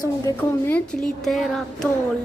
Są gekony, czyli teratolepis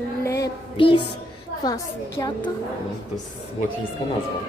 fasciata. No, to jest łacińska nazwa.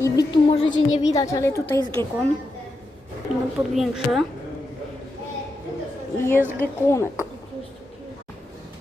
I wy tu możecie nie widać, ale tutaj jest gekon. Będę podwiększę. I jest gekonek.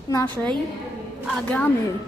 Naszej agamy.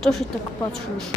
Co się tak patrzysz?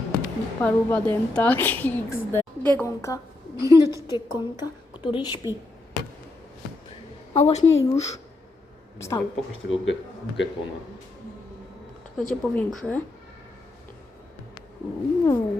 Paruwa denta XD. Gegonka. Gekonka, który śpi. A właśnie już wstał. Pokaż tego ge gekona. Czekajcie, powiększę. Uuu.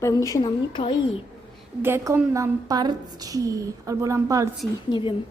Pewnie się na mnie czai. Gekon lamparci. Albo lamparci, nie wiem.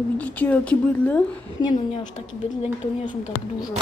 Widzicie jakie bydle? Nie no, nie aż takie bydle, to nie są tak duże.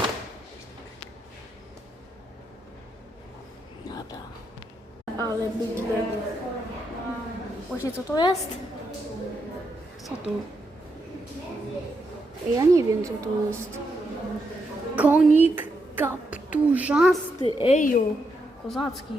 Dobra. Ale bydle. Właśnie co to jest? Co to? Ja nie wiem co to jest. Konik kapturzasty, ejo, kozacki.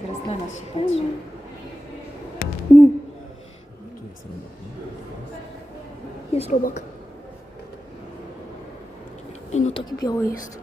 Teraz na nas się patrzy. Tu jest robot, Jest robak. Ej, no taki biały jest.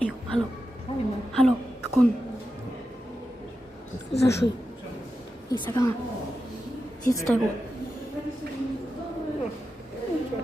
Ej, halo. Halo, kon. Zaszyj. Instagrama. Zjedz tego.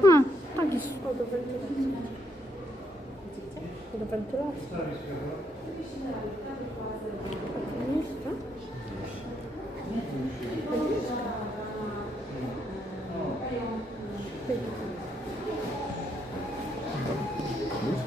A, tak jest. Do wentylacji.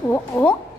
O, o.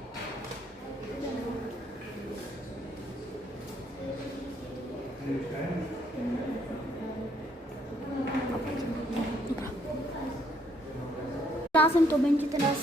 Razem to będzie teraz.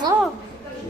Co?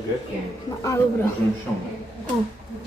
Gekon. No, a dobra.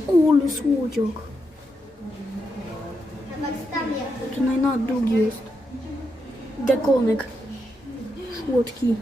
O, ale słodziak. To najna drugi jest. Dekonek. Słodki.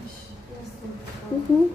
Uhu.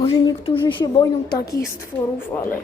Może niektórzy się boją takich stworów, ale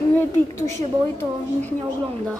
lepiej kto się boi, to niech nie ogląda.